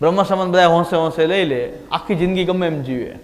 બ્રહ્મ સંબંધ બધા હોંશે હોંશે લઈ લે. આખી જિંદગી ગમે એમ જીવે.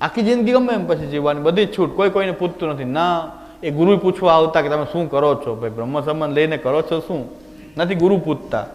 આખી જિંદગી ગમે એમ પછી જીવવાની. બધી જ છૂટ. કોઈ કોઈને પૂછતું નથી. ના, એ ગુરુ પૂછવા આવતા કે તમે શું કરો છો? ભાઈ બ્રહ્મ સંબંધ લઈને કરો છો શું? નથી ગુરુ પૂછતા.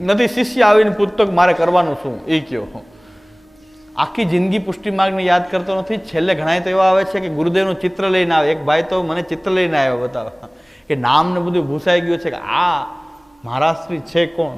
નથી શિષ્ય આવીને પૂછતો કે મારે કરવાનું શું? એ કયો. આખી જિંદગી પુષ્ટિ માર્ગને યાદ કરતો નથી. છેલ્લે ઘણા તો એવા આવે છે કે ગુરુદેવનું ચિત્ર લઈને આવે. એક ભાઈ તો મને ચિત્ર લઈને આવ્યો, બતાવે. કે નામ ને બધું ભૂસાઈ ગયું છે કે આ મહારાષ્ટ્રી છે કોણ?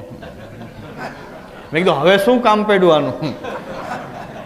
મેં કીધું, હવે શું કામ પેડવાનું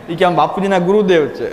એ કે, આમ બાપુજીના ગુરુદેવ છે.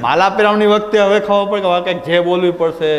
માલા પહેરાવની વખતે હવે ખબર પડે કે હવે કંઈક જે બોલવી પડશે,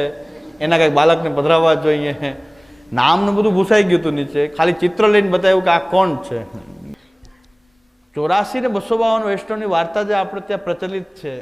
એના કંઈક બાળકને પધરાવવા જોઈએ. નામ ને બધું ભૂસાઈ ગયું હતું નીચે. ખાલી ચિત્ર લઈને બતાવ્યું કે આ કોણ છે. ચોરાસી ને બસો બાવન વૈષ્ણવની વાર્તા જે આપણે ત્યાં પ્રચલિત છે,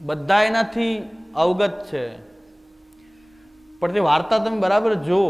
બધા એનાથી અવગત છે. પણ તે વાર્તા તમે બરાબર જુઓ.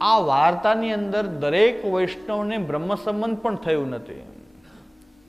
આ વાર્તાની અંદર દરેક વૈષ્ણવને બ્રહ્મ સંબંધ પણ થયું નથી.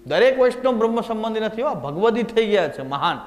દરેક વૈષ્ણવ બ્રહ્મ સંબંધી નથી એવા ભગવદી થઈ ગયા છે, મહાન.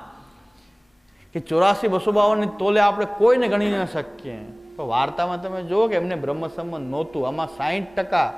કે ચોરાસી બસો બાવનની તોલે આપણે કોઈને ગણી ન શકીએ. પણ વાર્તામાં તમે જુઓ કે એમને બ્રહ્મ સંબંધ નહોતું. આમાં સાહીઠ ટકા,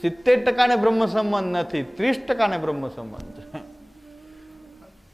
સિત્તેર ટકાને બ્રહ્મ સંબંધ નથી, ત્રીસ ટકાને બ્રહ્મ સંબંધ છે.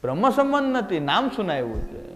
બ્રહ્મ સંબંધ નથી, નામ સુનાવ્યું છે?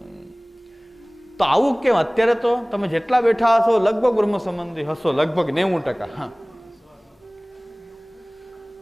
તો આવું કેમ? અત્યારે તો તમે જેટલા બેઠા હશો, લગભગ બ્રહ્મ સંબંધી હશો, લગભગ નેવું ટકા. હા.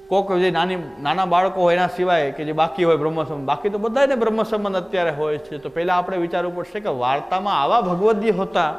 કોક જે નાની, નાના બાળકો હોય એના સિવાય કે જે બાકી હોય બ્રહ્મ સંબંધ બાકી તો બધાને બ્રહ્મ સંબંધ અત્યારે હોય છે. તો પહેલા આપણે વિચારવું પડશે કે વાર્તામાં આવા ભગવદીય હતા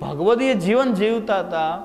ભગવદીય જીવન જીવતા હતા,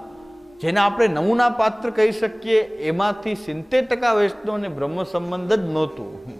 જેને આપણે નમૂના પાત્ર કહી શકીએ, એમાંથી સિત્તેર ટકા વૈષ્ણવને બ્રહ્મ સંબંધ જ નહોતું.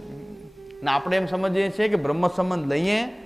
ને આપણે એમ સમજીએ છીએ કે બ્રહ્મ સંબંધ લઈએ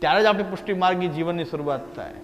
ત્યારે જ આપણી પુષ્ટિ માર્ગી જીવનની શરૂઆત થાય.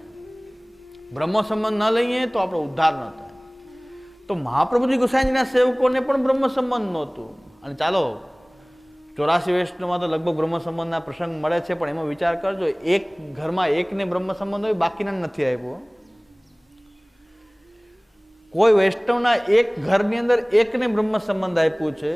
બ્રહ્મ સંબંધ ન લઈએ તો આપણો ઉદ્ધાર ન થાય. તો મહાપ્રભુજી ગુસાઈજીના સેવકોને પણ બ્રહ્મ સંબંધ નહોતું. અને ચાલો, ચોરાસી વૈષ્ણવમાં તો લગભગ બ્રહ્મ સંબંધના પ્રસંગ મળે છે, પણ એમાં વિચાર કરજો, એક ઘરમાં એકને બ્રહ્મ સંબંધ હોય, બાકીના નથી આવ્યો કોઈ વૈષ્ણવના એક ઘરની અંદર એકને બ્રહ્મ સંબંધ આપ્યું છે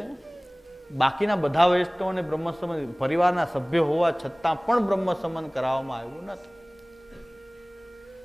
બાકીના બધા વૈષ્ણવોને બ્રહ્મ સંબંધ પરિવારના સભ્ય હોવા છતાં પણ બ્રહ્મ સંબંધ કરાવવામાં આવ્યું નથી.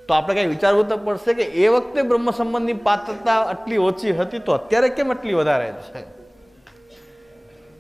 તો આપણે કઈ વિચારવું તો પડશે કે એ વખતે બ્રહ્મ સંબંધની પાત્રતા આટલી ઓછી હતી તો અત્યારે કેમ આટલી વધારે છે?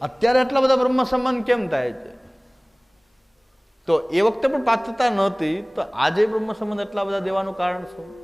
અત્યારે આટલા બધા બ્રહ્મ સંબંધ કેમ થાય છે? તો એ વખતે પણ પાત્રતા નહોતી, તો આજે બ્રહ્મ સંબંધ એટલા બધા દેવાનું કારણ શું?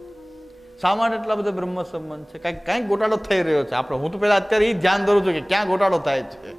શા માટે એટલા બધા બ્રહ્મ સંબંધ છે? કાંઈક કાંઈક ગોટાળો થઈ રહ્યો છે આપણે. હું તો પહેલાં અત્યારે એ ધ્યાન દોરું છું કે ક્યાં ગોટાળો થાય છે.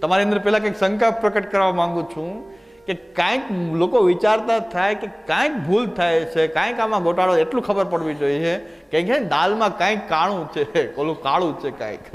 તમારી અંદર પહેલાં કંઈક શંકા પ્રકટ કરવા માંગુ છું કે કાંઈક લોકો વિચારતા થાય કે કાંઈક ભૂલ થાય છે, કાંઈક આમાં ગોટાળો એટલું ખબર પડવી જોઈએ કે છે દાલમાં કાંઈક કાળું છે ઓલું કાળું છે કાંઈક.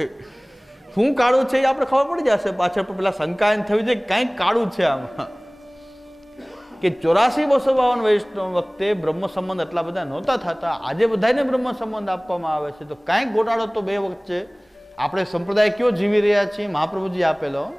શું કાળું છે એ આપણે ખબર પડી જશે પાછળ, પણ પેલા શંકા એમ થવી જોઈએ કાંઈક કાળું છે આમાં. કે ચોરાસી બસો બાવન વૈષ્ણવ વખતે બ્રહ્મ સંબંધ એટલા બધા નહોતા થતા. આજે બધાને બ્રહ્મ સંબંધ આપવામાં આવે છે. તો કાંઈક ગોટાળો તો બે વખતે. આપણે સંપ્રદાય કયો જીવી રહ્યા છીએ? મહાપ્રભુજી આપેલો.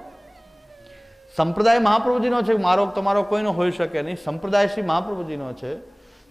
સંપ્રદાય મહાપ્રભુજીનો છે. મારો, તમારો કોઈનો હોઈ શકે નહીં. સંપ્રદાય શ્રી મહાપ્રભુજીનો છે.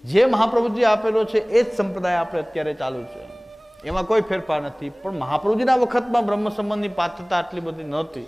જે મહાપ્રભુજી આપેલો છે, એ જ સંપ્રદાય આપણે અત્યારે ચાલુ છે. એમાં કોઈ ફેરફાર નથી. પણ મહાપ્રભુજીના વખતમાં બ્રહ્મ સંબંધની પાત્રતા આટલી બધી નહોતી.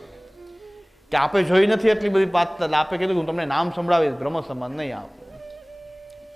કે આપે જોઈ નથી એટલી બધી પાત્ર એટલે આપણે કીધું હું તમને નામ સંભળાવીશ, બ્રહ્મ સમાન નહીં આપું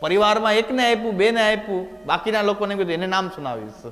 પરિવારમાં એકને આપ્યું, બેને આપ્યું, બાકીના લોકોને કીધું, એને નામ સુનાવીશ.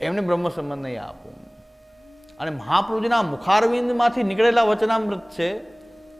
એમને બ્રહ્મ સંબંધ નહીં આપું. અને મહાપ્રભુજીના મુખારવિંદમાંથી નીકળેલા વચનામૃત છે,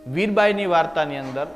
વીરબાઈની વાર્તાની અંદર.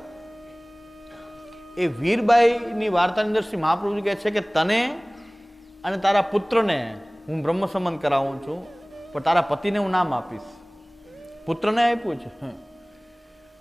એ વીરબાઈની વાર્તાની અંદર શ્રી મહાપ્રભુજી કહે છે કે તને અને તારા પુત્રને હું બ્રહ્મ સંબંધ કરાવું છું, પણ તારા પતિને હું નામ આપીશ. પુત્રને આપ્યું છે.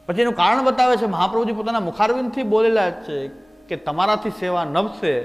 પછી એનું કારણ બતાવે છે મહાપ્રભુજી પોતાના મુખારવિંદથી બોલેલા છે કે તમારાથી સેવા નભશે,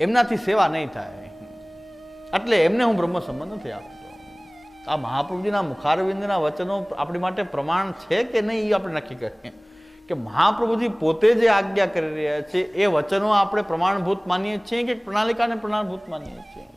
એમનાથી સેવા નહીં થાય. એટલે એમને હું બ્રહ્મ સંબંધ નથી આપતો. આ મહાપ્રભુજીના મુખારવિંદના વચનો આપણી માટે પ્રમાણ છે કે નહીં એ આપણે નક્કી કરીએ. કે મહાપ્રભુજી પોતે જે આજ્ઞા કરી રહ્યા છે એ વચનો આપણે પ્રમાણભૂત માનીએ છીએ કે પ્રણાલિકાને પ્રમાણભૂત માનીએ છીએ?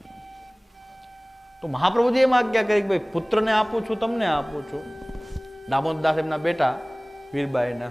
તો મહાપ્રભુજી એમ આજ્ઞા કરી કે ભાઈ, પુત્રને આપું છું, તમને આપું છું. દામોદદાસ એમના બેટા વીરબાઈના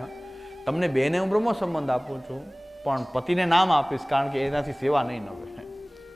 તમને બેને હું બ્રહ્મ સંબંધ આપું છું, પણ પતિને નામ આપીશ કારણ કે એનાથી સેવા નહીં નવે.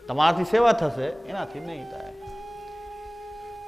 તમારાથી સેવા થશે, એનાથી નહીં થાય.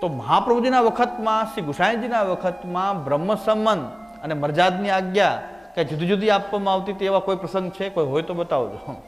તો મહાપ્રભુજીના વખતમાં, શ્રી ગુસાઈજીના વખતમાં બ્રહ્મ સંબંધ અને મરજાદની આજ્ઞા કે જુદી જુદી આપવામાં આવતી તેવા કોઈ પ્રસંગ છે? કોઈ હોય તો બતાવજો.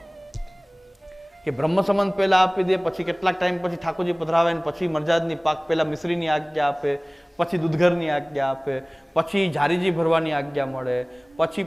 કે બ્રહ્મ સંબંધ પહેલાં આપી દે, પછી કેટલાક ટાઈમ પછી ઠાકોરજી પધરાવે ને પછી મરજાદની પાક પહેલાં મિશ્રીની આજ્ઞા આપે, પછી દૂધઘરની આજ્ઞા આપે, પછી ઝારીજી ભરવાની આજ્ઞા મળે, પછી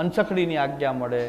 અનસખડીની આજ્ઞા મળે,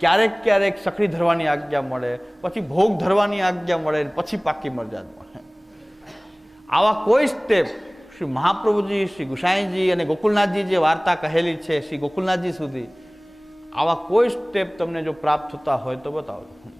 ક્યારેક ક્યારેક સખડી ધરવાની આજ્ઞા મળે, પછી ભોગ ધરવાની આજ્ઞા મળે પછી પાકી મરજાદ મળે. આવા કોઈ સ્ટેપ શ્રી મહાપ્રભુજી, શ્રી ગુસાઈજી અને ગોકુલનાથજી જે વાર્તા કહેલી છે શ્રી ગોકુલનાથજી સુધી, આવા કોઈ સ્ટેપ તમને જો પ્રાપ્ત થતા હોય તો બતાવો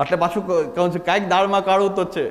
એટલે પાછું કહું છું, કાંઈક દાળમાં કાળું તો છે.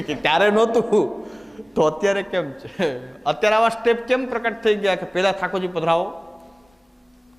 કે ત્યારે નહોતું. તો અત્યારે કેમ છે? અત્યારે આવા સ્ટેપ કેમ પ્રકટ થઈ ગયા કે પહેલાં ઠાકોરજી પધરાવો?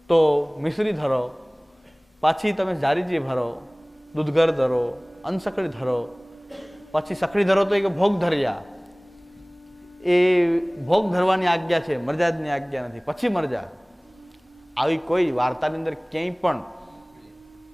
તો મિશ્રી ધરો. પાછી તમે જારીજી ભરો. દૂધગર ધરો. અનસકડી ધરો. પછી સખડી ધરો તો એ ભોગ ધર્યા. એ ભોગ ધરવાની આજ્ઞા છે મરજાદની આજ્ઞા નથી. પછી મરજા. આવી કોઈ વાર્તાની અંદર ક્યાંય પણ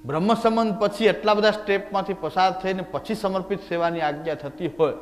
બ્રહ્મ સંબંધ પછી એટલા બધા સ્ટેપમાંથી પસાર થઈને પછી સમર્પિત સેવાની આજ્ઞા થતી હોય,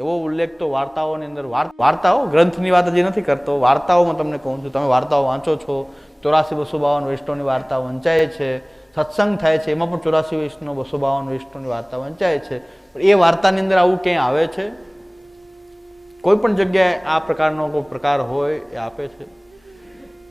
એવો ઉલ્લેખ તો વાર્તાઓની અંદર વાર્તાઓ, ગ્રંથની વાત હજી નથી કરતો, વાર્તાઓમાં તમને કહું છું, તમે વાર્તાઓ વાંચો છો, ચોરાસી બસો બાવન વૈષ્ણવની વાર્તા વંચાય છે, સત્સંગ થાય છે, એમાં પણ ચોરાસી વૈષ્ણવ બસો બાવન વૈષ્ણવની વાર્તા વંચાય છે એ વાર્તાની અંદર આવું ક્યાંય આવે છે? કોઈ પણ જગ્યાએ આ પ્રકારનો કોઈ પ્રકાર હોય, એ આપે છે?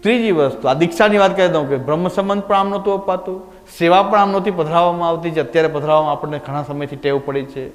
ત્રીજી વસ્તુ, આ દીક્ષાની વાત કરી દઉં કે બ્રહ્મ સંબંધ પણ આમ નહોતું અપાતું સેવા પણ આમ નહોતી પધરાવવામાં આવતી જે અત્યારે પધરાવવામાં આપણને ઘણા સમયથી ટેવ પડી છે.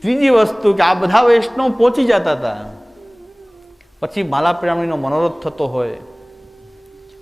ત્રીજી વસ્તુ કે આ બધા વૈષ્ણવ પહોંચી જતા હતા. પછી માલા પ્રામણીનો મનોરથ થતો હોય,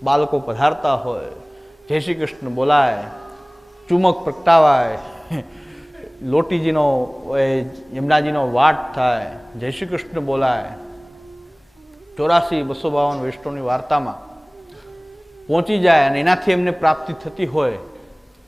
બાળકો પધારતા હોય, જય શ્રી કૃષ્ણ બોલાય, ચુમક પ્રગટાવાય, લોટીજીનો યમુનાજીનો વાટ થાય, જય શ્રી કૃષ્ણ બોલાય. ચોરાસી બસો બાવન વૈષ્ણવની વાર્તામાં પહોંચી જાય અને એનાથી એમને પ્રાપ્તિ થતી હોય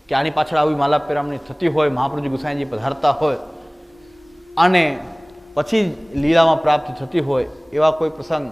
કે આની પાછળ આવી માલા પેરામણી થતી હોય મહાપ્રભુજી ગુસાઈજી પધારતા હોય અને પછી લીલામાં પ્રાપ્તિ થતી હોય એવા કોઈ પ્રસંગ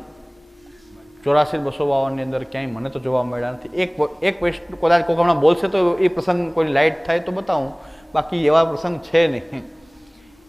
ચોરાસી બસો બાવનની અંદર ક્યાંય મને તો જોવા મળ્યા નથી. એક એક વૈષ્ણવ કદાચ કોઈ હમણાં બોલશે તો એ પ્રસંગ કોઈ લાઇટ થાય તો બતાવું. બાકી એવા પ્રસંગ છે નહીં.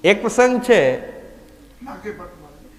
એક પ્રસંગ છે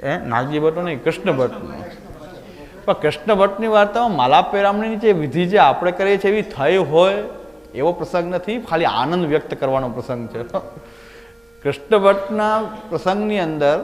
એ નાગજી ભટ્ટનો નહીં કૃષ્ણ ભટ્ટનો પણ કૃષ્ણ ભટ્ટની વાર્તામાં માલા પેરામણીની જે વિધિ જે આપણે કરીએ છીએ એવી થઈ હોય એવો પ્રસંગ નથી, ખાલી આનંદ વ્યક્ત કરવાનો પ્રસંગ છે. કૃષ્ણ ભટ્ટના પ્રસંગની અંદર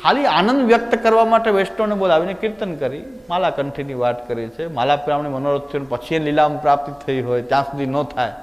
ખાલી આનંદ વ્યક્ત કરવા માટે વૈષ્ણવને બોલાવીને કીર્તન કરી માલા કંઠીની વાત કરી છે. માલા પ્રામણી મનોરથ પછી લીલામ પ્રાપ્તિ થઈ હોય, ત્યાં સુધી ન થાય.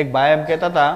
એક ભાઈ એમ કહેતા હતા,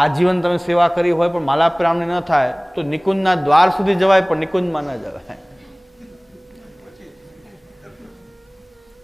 આજીવન તમે સેવા કરી હોય પણ માલા પ્રામણી ન થાય, તો નિકુંજના દ્વાર સુધી જવાય પણ નિકુંજમાં ન જવાય.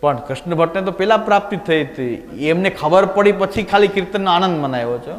પણ કૃષ્ણ ભટ્ટને તો પેલા પ્રાપ્તિ થઈ હતી. એમને ખબર પડી પછી ખાલી કીર્તનનો આનંદ મનાવ્યો છે.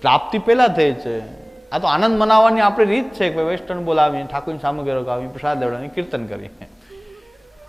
પ્રાપ્તિ પહેલા થઈ છે. આ તો આનંદ મનાવવાની આપણી રીત છે કે વેસ્ટર્ન બોલાવીને ઠાકોરની સામગ્રી ગાવી પ્રસાદ દેવડાવીને કીર્તન કરી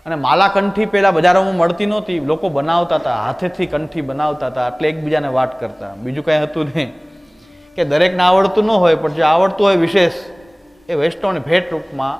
અને માલા કંઠી પહેલા બજારોમાં મળતી નહોતી. લોકો બનાવતા હતા હાથેથી કંઠી બનાવતા હતા એટલે એકબીજાને વાત કરતા. બીજું કંઈ હતું નહીં. કે દરેકને આવડતું ન હોય પણ જે આવડતું હોય વિશેષ એ વૈષ્ણવને ભેટ રૂપમાં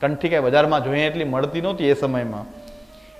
કંઠી કાંઈ બજારમાં જોઈએ એટલી મળતી નહોતી એ સમયમાં.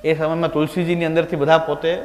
એ સમયમાં તુલસીજીની અંદરથી બધા પોતે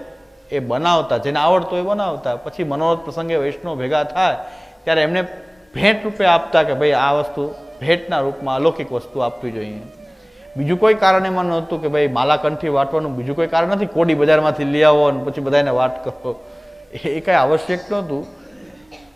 એ બનાવતા, જેને આવડતું એ બનાવતા. પછી મનોરથ પ્રસંગે વૈષ્ણવ ભેગા થાય, ત્યારે એમને ભેટ રૂપે આપતા કે ભાઈ આ વસ્તુ ભેટના રૂપમાં અલૌકિક વસ્તુ આપવી જોઈએ. બીજું કોઈ કારણ એમાં નહોતું કે ભાઈ માલાકંઠી વાટવાનું, બીજું કોઈ કારણ નથી, કોડી બજારમાંથી લઈ આવો અને પછી બધાને વાટ કરો. એ કાંઈ આવશ્યક નહોતું.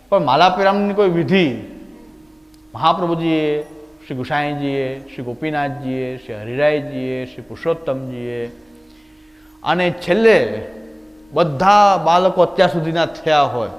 પણ માલાપિરામની કોઈ વિધિ, મહાપ્રભુજીએ, શ્રી ગુસાઈજીએ, શ્રી ગોપીનાથજીએ, શ્રી હરિરાયજીએ, શ્રી પુરુષોત્તમજીએ અને છેલ્લે બધા બાળકો અત્યાર સુધીના થયા હોય.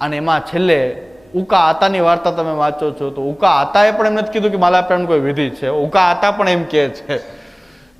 અને એમાં છેલ્લે ઉકા આતાની વાર્તા તમે વાંચો છો તો ઉકા આતાએ પણ એમ નથી કીધું કે માલા પ્રેમ કોઈ વિધિ છે. ઉકા આતા પણ એમ કહે છે.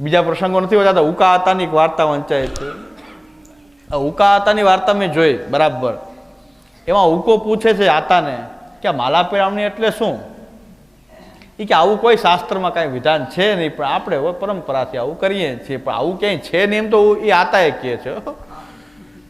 બીજા પ્રસંગો નથી વચાતા. ઉકા આતાની વાર્તા વંચાય છે. ઉકા આતાની વાર્તા મેં જોઈ, બરાબર. એમાં ઉકો પૂછે છે આતાને કે માલા પ્રેમની એટલે શું? એ કે આવું કોઈ શાસ્ત્રમાં કાંઈ વિધાન છે નહીં, પણ આપણે હવે પરંપરાથી આવું કરીએ છીએ, પણ આવું ક્યાંય છે નહીં એમ તો એ આતાએ કહે છે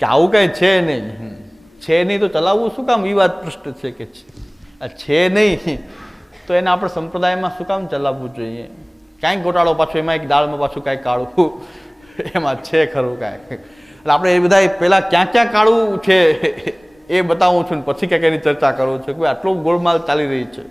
કે આવું કંઈ છે નહીં. છે નહીં તો ચલાવવું શું કામ? વિવાદ પૃષ્ઠ છે કે છે? નહીં, તો એને આપણે સંપ્રદાયમાં શું કામ ચલાવવું જોઈએ? કાંઈક ગોટાળો પાછો, એમાં એક દાળમાં પાછું કાંઈક કાઢવું? એમાં છે ખરું કાંઈક એટલે આપણે એ બધા પહેલાં ક્યાં ક્યાં કાઢવું છે એ બતાવું છું ને પછી ક્યાંક એની ચર્ચા કરું છું કે આટલું ગોળમાલ ચાલી રહી છે.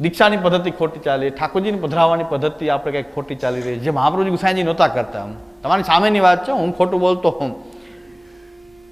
દીક્ષાની પદ્ધતિ ખોટી ચાલી, ઠાકોરજીની પધરાવવાની પદ્ધતિ આપણે કંઈક ખોટી ચાલી રહી જે મહાપ્રભુજી ગુસાઈજી નહોતા કરતા તમારી સામેની વાત છે, હું ખોટું બોલતો હું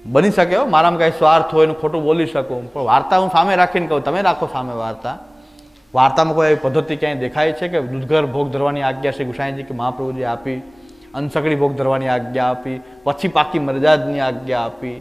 બની શકે મારામાં કાંઈ સ્વાર્થ હોય ને ખોટું બોલી શકું. પણ વાર્તા હું સામે રાખીને કહું, તમે રાખો સામે વાર્તા. વાર્તામાં કોઈ એવી પદ્ધતિ ક્યાંય દેખાય છે કે દૂધઘર ભોગ ધરવાની આજ્ઞા શ્રી ગુસાઈજી કે મહાપ્રભુજી આપી, અનસકડી ભોગ ધરવાની આજ્ઞા આપી, પછી પાકી મરજાદની આજ્ઞા આપી.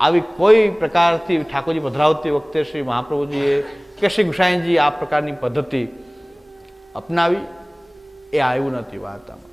આવી કોઈ પ્રકારથી ઠાકોરજી પધરાવતી વખતે શ્રી મહાપ્રભુજીએ કે શ્રી ગુસાઈજી આ પ્રકારની પદ્ધતિ અપનાવી, એ આવ્યું નથી વાર્તામાં.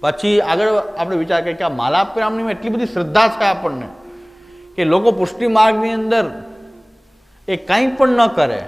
પછી આગળ આપણે વિચાર કરીએ કે આ માલાપ્રામની એટલી બધી શ્રદ્ધા છે આપણને કે લોકો પુષ્ટિ માર્ગની અંદર એ કંઈ પણ ન કરે.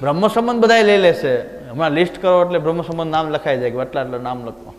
બ્રહ્મ સંબંધ બધા લઈ લેશે. હમણાં લિસ્ટ કરો એટલે બ્રહ્મ સંબંધ નામ લખાઈ જાય કે એટલા આટલા નામ લખો.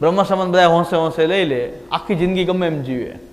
બ્રહ્મ સંબંધ બધા હોંશે હોંશે લઈ લે. આખી જિંદગી ગમે એમ જીવે.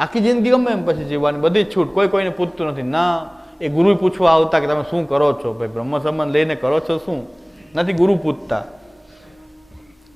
આખી જિંદગી ગમે એમ પછી જીવવાની. બધી છૂટ. કોઈ કોઈને પૂછતું નથી. ના, એ ગુરુ પૂછવા આવતા કે તમે શું કરો છો? ભાઈ બ્રહ્મ સંબંધ લઈને કરો છો શું? નથી ગુરુ પૂછતા.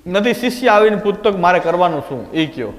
નથી શિષ્ય આવીને પૂછતો કે મારે કરવાનું શું? એ કયો.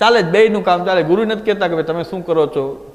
ચાલે જ બેયનું કામ ચાલે. ગુરુ નથી કહેતા કે ભાઈ, તમે શું કરો છો?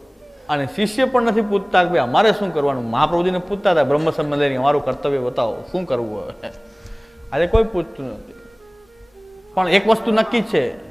અને શિષ્ય પણ નથી પૂછતા કે ભાઈ, અમારે શું કરવાનું? મહાપ્રભુજીને પૂછતા હતા બ્રહ્મ સંબંધ લઈને અમારું કર્તવ્ય બતાવો. શું કરવું હવે? આજે કોઈ પૂછતું નથી. પણ એક વસ્તુ નક્કી છે.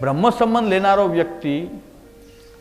બ્રહ્મ સંબંધ લેનારો વ્યક્તિ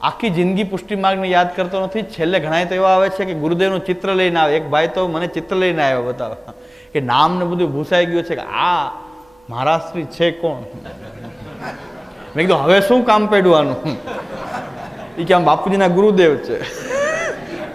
આખી જિંદગી પુષ્ટિ માર્ગને યાદ કરતો નથી. છેલ્લે ઘણા તો એવા આવે છે કે ગુરુદેવનું ચિત્ર લઈને આવે. એક ભાઈ તો મને ચિત્ર લઈને આવ્યો બતાવવા કે નામ ને બધું ભૂસાઈ ગયું છે કે આ મહારાષ્ટ્રી છે કોણ? મેં કીધું, હવે શું કામ પેડવાનું એ કે, આમ બાપુજીના ગુરુદેવ છે.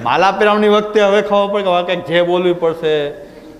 માલા પહેરાવની વખતે હવે ખબર પડે કે કંઈક જે બોલવી પડશે,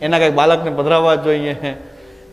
એના કંઈક બાળકને પધરાવવા જોઈએ.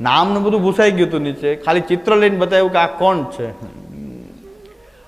નામ ને બધું ભૂસાઈ ગયું હતું નીચે. ખાલી ચિત્ર લઈને બતાવ્યું કે આ કોણ છે.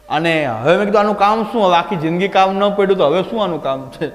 અને હવે મેં કીધું, આનું કામ શું? હવે આખી જિંદગી કામ ન પડ્યું તો હવે શું આનું કામ છે?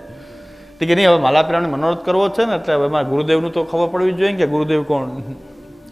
તે કે નહીં, હવે માલા પેરાને મનોરથ કરવો છે ને, એટલે હવે મારા ગુરુદેવનું તો ખબર પડવી જોઈએ કે ગુરુદેવ કોણ.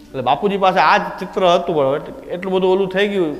એટલે બાપુજી પાસે આ જ ચિત્ર હતું, પણ એટલું બધું ઓલું થઈ ગયું.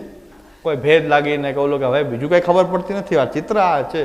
કોઈ ભેદ લાગીને કે ઓલું કે હવે બીજું કંઈ ખબર પડતી નથી. આ ચિત્ર આ છે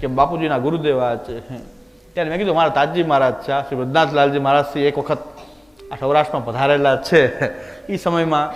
કે બાપુજીના ગુરુદેવ આ છે. ત્યારે મેં કીધું, મારા તાજી મહારાજ છે, આ શ્રી બદ્રનાથલાલજી મહારાજથી એક વખત આ સૌરાષ્ટ્રમાં પધારેલા છે. એ સમયમાં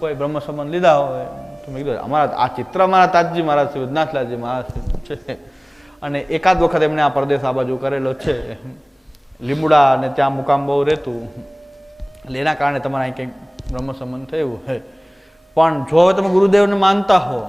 કોઈ બ્રહ્મ સંબંધ લીધા હોય, તો મેં કીધું, અમારા આ ચિત્ર મારા તાજજી મહારાજ છે બદ્રનાથલાલજી મહારાજ છે? અને એકાદ વખત એમણે આ પરદેશ આ બાજુ કરેલો છે. લીમડા અને ત્યાં મુકામ બહુ રહેતું. એટલે એના કારણે તમારે અહીં કંઈક બ્રહ્મ સંબંધ થયું હે. પણ જો હવે તમે ગુરુદેવને માનતા હો,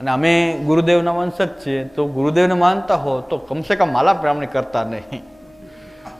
અને અમે ગુરુદેવના વંશ જ છીએ, તો ગુરુદેવને માનતા હો, તો કમસે કમ માલા પ્રામણી કરતા નહીં.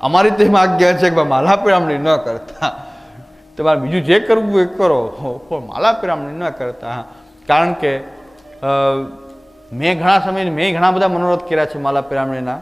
અમારી તો એમાં આજ્ઞા છે કે માલા પિરામણી ન કરતા. તમારે બીજું જે કરવું એ કરો. પણ માલા પિરામણી ન કરતા. કારણ કે મેં ઘણા સમય મેં ઘણા બધા મનોરથ કર્યા છે માલા પિરામણીના.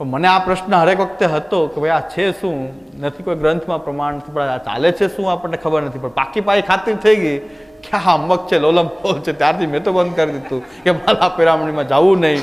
પણ મને આ પ્રશ્ન હરેક વખતે હતો કે ભાઈ આ છે શું? નથી કોઈ ગ્રંથમાં પ્રમાણ નથી, પણ આ ચાલે છે શું આપણને ખબર નથી. પણ પાકી પાકી ખાતરી થઈ ગઈ કે આ અમક છે લોલમ છે. ત્યારથી મેં તો બંધ કરી દીધું કે માલા પિરામણીમાં જવું નહીં.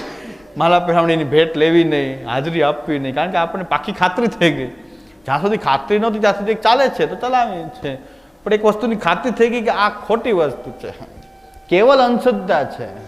માલા પહેરાવણીની ભેટ લેવી નહીં, હાજરી આપવી નહીં, કારણ કે આપણને પાકી ખાતરી થઈ ગઈ. જ્યાં સુધી ખાતરી નહોતી, ત્યાં સુધી ચાલે છે, તો ચલાવી છે. પણ એક વસ્તુની ખાતરી થઈ ગઈ કે આ ખોટી વસ્તુ છે. કેવલ અંધશ્રદ્ધા છે.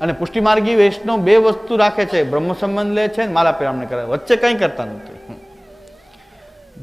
અને પુષ્ટિમાર્ગી વૈષ્ણવ બે વસ્તુ રાખે છે. બ્રહ્મ સંબંધ લે છે માલા પિરામણી કરે. વચ્ચે કંઈ કરતા નથી.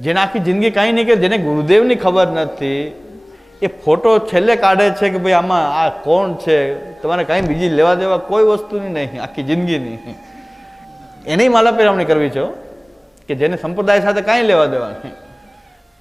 જેને આખી જિંદગી કંઈ નહીં કે જેને ગુરુદેવની ખબર નથી એ ફોટો છેલ્લે કાઢે છે કે ભાઈ આમાં આ કોણ છે? તમારે કાંઈ બીજી લેવા દેવા કોઈ વસ્તુની નહીં, આખી જિંદગીની. એની માલા પહેરામણી કરવી છે કે જેને સંપ્રદાય સાથે કાંઈ લેવા દેવા નહીં.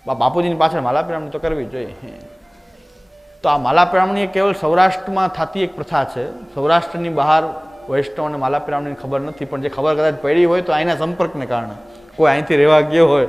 બાપુજીની પાછળ માલા પહેરામણી તો કરવી જોઈએ. તો આ માલા પહેરામણી એ કેવળ સૌરાષ્ટ્રમાં થતી એક પ્રથા છે. સૌરાષ્ટ્રની બહાર વૈષ્ણવને માલા પિરામણીની ખબર નથી, પણ જે ખબર કદાચ પડી હોય તો અહીંના સંપર્કને કારણે. કોઈ અહીંથી રહેવા ગયો હોય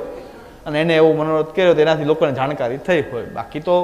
અને એને એવો મનોરથ કર્યો તો એનાથી લોકોને જાણકારી થઈ હોય. બાકી તો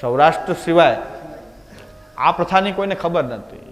સૌરાષ્ટ્ર સિવાય આ પ્રથાની કોઈને ખબર નથી.